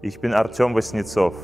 Ich bin Artyom Wasnitsov.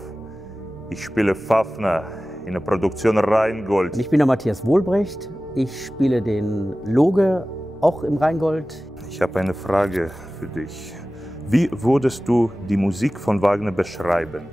Ich spiele Fafner in der Produktion Rheingold. Und ich bin der Matthias Wohlbrecht. Ich spiele den Loge, auch im Rheingold. Ich habe eine Frage für dich. Wie würdest du die Musik von Wagner beschreiben?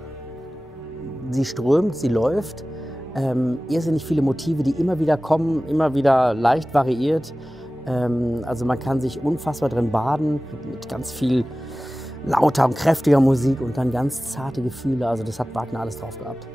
Sie strömt, sie läuft. Ähm, irrsinnig viele Motive, die immer wieder kommen, immer wieder leicht variiert. Ähm, also man kann sich unfassbar drin baden mit ganz viel lauter und kräftiger Musik und dann ganz zarte Gefühle. Also das hat Wagner alles drauf gehabt.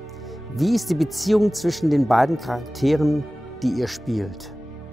Wie ist die Beziehung zwischen den beiden Charakteren, die ihr spielt?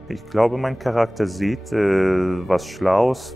Ich glaube, mein Charakter sieht äh, was Schlaues,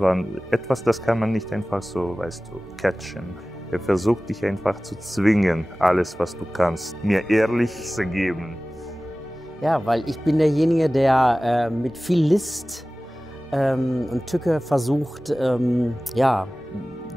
etwas, das kann man nicht einfach so, weißt du, catchen. Er versucht dich einfach zu zwingen, alles, was du kannst, mir ehrlich zu geben. Ja, weil ich bin derjenige, der äh, mit viel List ähm, und Tücke versucht, ähm, ja,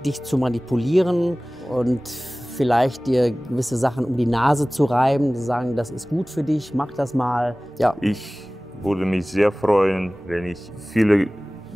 dich zu manipulieren und vielleicht dir gewisse Sachen um die Nase zu reiben, zu sagen, das ist gut für dich, mach das mal. Ja. Ich würde mich sehr freuen, wenn ich viele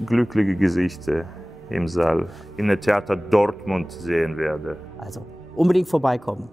glückliche Gesichter im Saal in der Theater Dortmund sehen werde. Also unbedingt vorbeikommen.